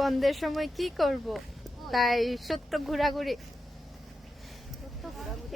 বন্ধের সময় কি করব? তাই সত্য ঘোরাঘুরি।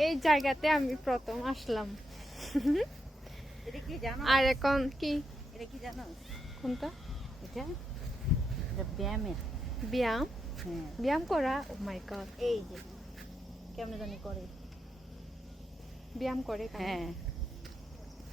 এই জায়গাতে আমি প্রথম আসলাম। আর এখন কি? কোনটা? এটা? ব্যায়ামের। ব্যায়াম? হ্যাঁ। ব্যায়াম করা? ও মাই গড এই যে কেমনে জানি করে। ব্যায়াম করে? হ্যাঁ।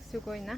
সুকই না।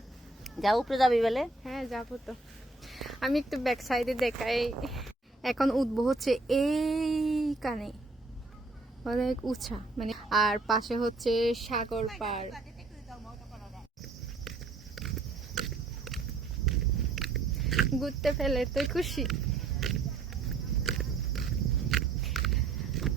উপরে যাবি বলে। হ্যাঁ যাব তো। আমি একটু ব্যাক সাইডে দেখাই। এখন উঠবো হচ্ছে এইখানে। অনেক উঁচা মানে আর পাশে হচ্ছে সাগর পার। ঘুরতে ফেলে তো খুশি।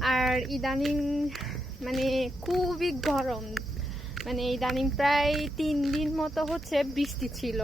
আর ইদানিং মানে খুবই গরম। মানে ইদানিং প্রায় তিন দিন মতো হচ্ছে বৃষ্টি ছিল,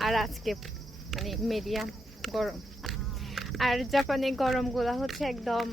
আর আজকে মানে মিডিয়াম গরম। আর জাপানে গরমগুলো হচ্ছে একদম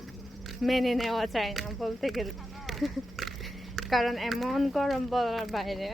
মেনে নেওয়া যায় না বলতে গেলে। কারণ এমন গরম বলার বাইরে।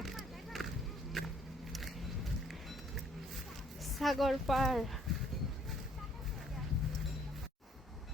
সাগর পার।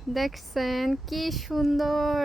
দেখছেন কি সুন্দর।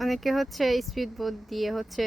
অনেকে হচ্ছে স্পিড বোট দিয়ে হচ্ছে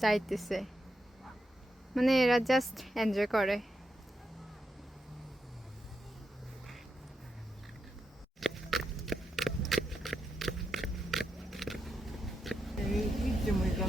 যাইতেছে। মানে এরা জাস্ট এনজয় করে।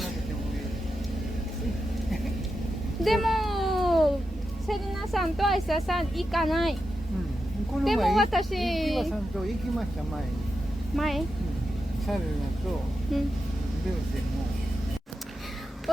でもセリナさんとアイサさん行かないうん、このでも前私いさんと行きました前に、前うん、サルナとうんベウセも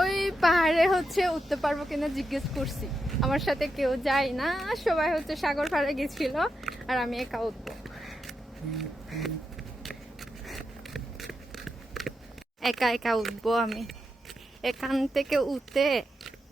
ওই পাহাড়ে হচ্ছে উঠতে পারবো কিনা জিজ্ঞেস করছি আমার সাথে কেউ যায় না সবাই হচ্ছে সাগর পাড়ে গেছিল আর আমি একা উঠবো একা একা উঠবো আমি এখান থেকে উঠে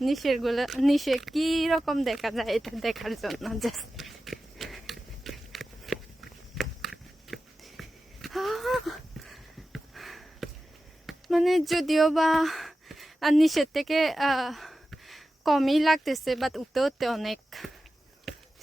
নিচেরগুলো, নিচে কি রকম দেখা যায় এটা দেখার জন্য জাস্ট মানে যদিও বা নিচের থেকে কমই লাগতেছে বাট উঠতে উঠতে অনেক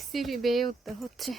সিঁড়ি বেয়ে উঠতে হচ্ছে।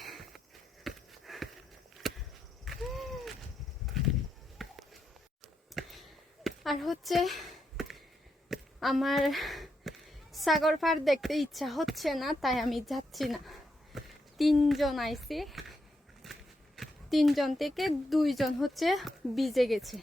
আর হচ্ছে আমার সাগর পার দেখতে ইচ্ছা হচ্ছে না, তাই আমি যাচ্ছি না। তিনজন আইছি তিনজন থেকে দুইজন হচ্ছে বিজে গেছে।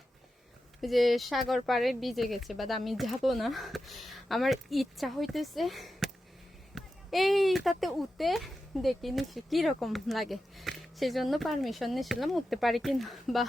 যে সাগর পাড়ে বিজে গেছে, বাট আমি যাব না। আমার ইচ্ছা হইতেছে এই তাতে উঠতে দেখি নিছি কীরকম লাগে। সেই জন্য পারমিশন নিয়েছিলাম, উঠতে পারি কি না বা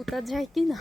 উঠা যায় কি না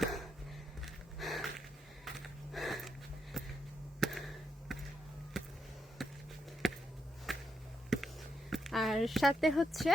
আর সাথে হচ্ছে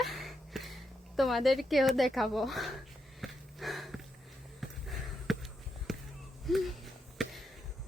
তোমাদেরকেও দেখাবো।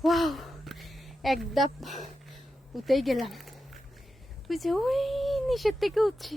ওয়াও, এক ধাপ উঠেই গেলাম। বুঝছে ওই নিচের থেকে উঠছি।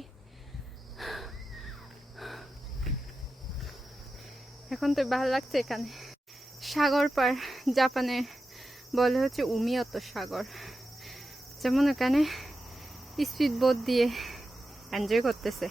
এখন তো ভালো লাগছে এখানে। সাগর পার, জাপানে বলে হচ্ছে উমিয়ত সাগর। যেমন এখানে স্পিড বোট দিয়ে এনজয় করতেছে।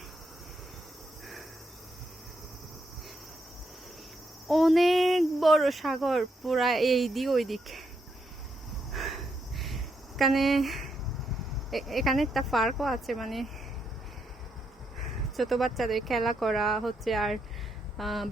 অনেক বড় সাগর, পুরা এই দিক ওই দিক এখানে এখানে একটা পার্কও আছে মানে ছোট বাচ্চাদের খেলা করা হচ্ছে আর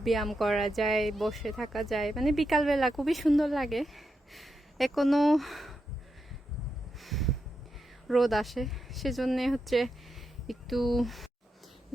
ব্যায়াম করা যায়, বসে থাকা যায়। মানে বিকালবেলা খুবই সুন্দর লাগে। এখনও রোদ আসে, সেজন্যে হচ্ছে একটু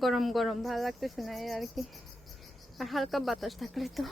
গরম গরম, ভালো লাগতেছে না আর কি। আর হালকা বাতাস থাকলে তো।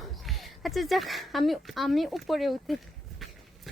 আচ্ছা যাক, আমি আমি উপরে উঠি।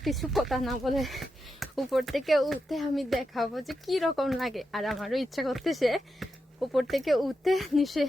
কিছু কথা না বলে উপর থেকে উঠে আমি দেখাবো যে কি রকম লাগে। আর আমারও ইচ্ছা করতেছে উপর থেকে উঠে নিচে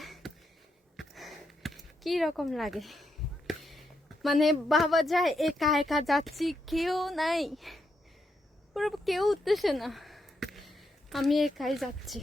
কি রকম লাগে। মানে বাবা যায়, একা একা যাচ্ছি, কেউ নাই। পুরো কেউ উঠতেছে না। আমি একাই যাচ্ছি।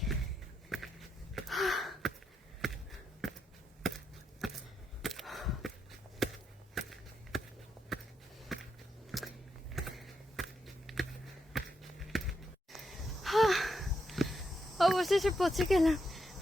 অবশেষে পৌঁছে গেলাম।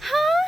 হ্যাঁ?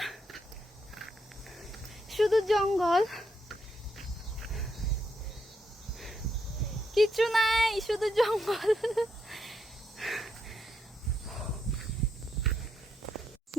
শুধু জঙ্গল? কিছু নাই শুধু জঙ্গল।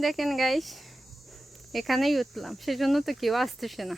দেখেন গাইস এখানেই উঠলাম। সেজন্য তো কেউ আসতেছে না।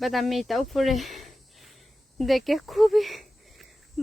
বাট আমি এটা উপরে দেখে খুবই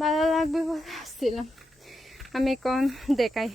ভালো লাগবে বলে আসছিলাম আমি এখন দেখাই।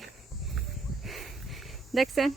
দেখছেন?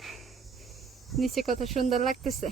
নিচে কত সুন্দর লাগতেছে।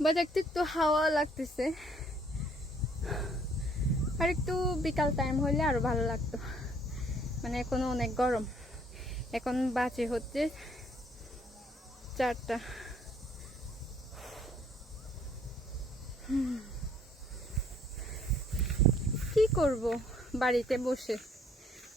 বাট একটু একটু হাওয়া লাগতেছে। আর একটু বিকাল টাইম হলে আরও ভালো লাগতো। মানে এখনও অনেক গরম। এখন বাজে হচ্ছে চারটা। কি করব বাড়িতে বসে?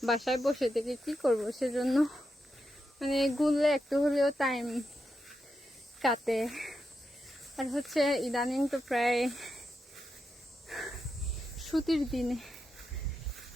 বাসায় বসে থেকে কি করব সেজন্য মানে ঘুরলে একটু হলেও টাইম কাটে। আর হচ্ছে ইদানিং তো প্রায় ছুটির দিনে,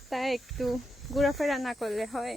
তাই একটু ঘোরাফেরা না করলে হয়।